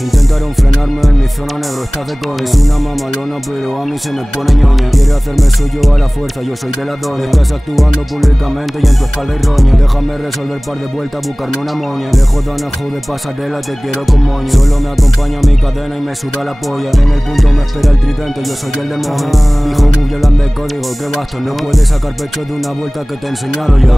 Intentaron frenarme en mi zona negro, estás de coña. Es una mamalona pero a mí se me pone ñoña. Quiere hacerme suyo a la fuerza, yo soy de la doña. Estás actuando públicamente y en tu espalda hay roña. Déjame resolver par de vueltas, buscarme una moña. Dejo de anajo de pasarela, te quiero con moño Solo me acompaña mi cadena y me suda la polla. En el punto me espera el tridente, yo soy el demonio. Hijo muy violante de código, que basto No puedes sacar pecho de una vuelta que te he enseñado yo.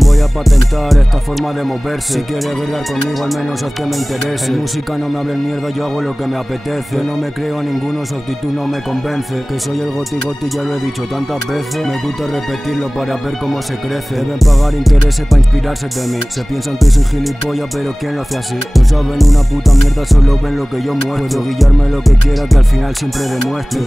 Voy a patentar esta forma de moverse. Si quieres guerrear conmigo al menos haz que me interese. En música no me hablen mierda, yo hago lo que me apetece. No me creo a ninguno, su actitud no me convence. Que soy el goti goti, ya lo he dicho tantas veces. Me gusta repetirlo para ver cómo se crece. Deben pagar intereses para inspirarse de mí. Se piensan que soy gilipollas, pero ¿quién lo hace así? No saben una puta mierda, solo ven lo que yo muestro. Puedo guillarme lo que quiera, que al final siempre demuestro Me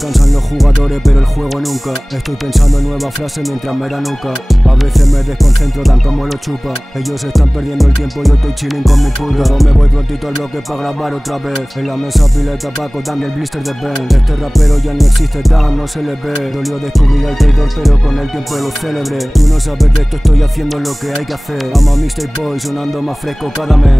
cansan los jugadores, pero el juego nunca. Estoy pensando en nuevas frases mientras me da nuca. A veces me desconcentro tan como lo chupa. Ellos están perdiendo el tiempo, yo estoy chilling con mi puta Luego me voy prontito al bloque para grabar otra vez En la mesa pileta Paco, dame el blister de Ben. Este rapero ya no existe, Dan, no se le ve. Dolió descubrir al traidor, pero con el tiempo lo celebré Tú no sabes de esto, estoy haciendo lo que hay que hacer. Ama Mr. Boy, sonando más fresco cada mes.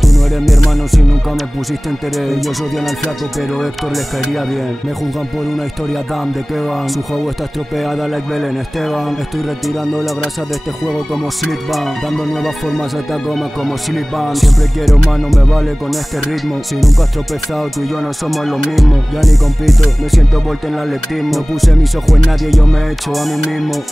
Tú no eres mi hermano si nunca me pusiste interés Ellos odian al flaco, pero Héctor les caería bien. Me juzgan por una historia damn, ¿de qué van? Su juego está estropeada like Belén Esteban. Estoy retirando la grasa de este juego como Slip Band. Dando nuevas formas a esta goma como Slip Band. Siempre quiero más, no me vale con este ritmo. Si nunca has tropezado, tú y yo no somos lo mismo. Ya ni compito, me siento vuelta en el atletismo. No puse mis ojos en nadie, yo me he hecho a mí mismo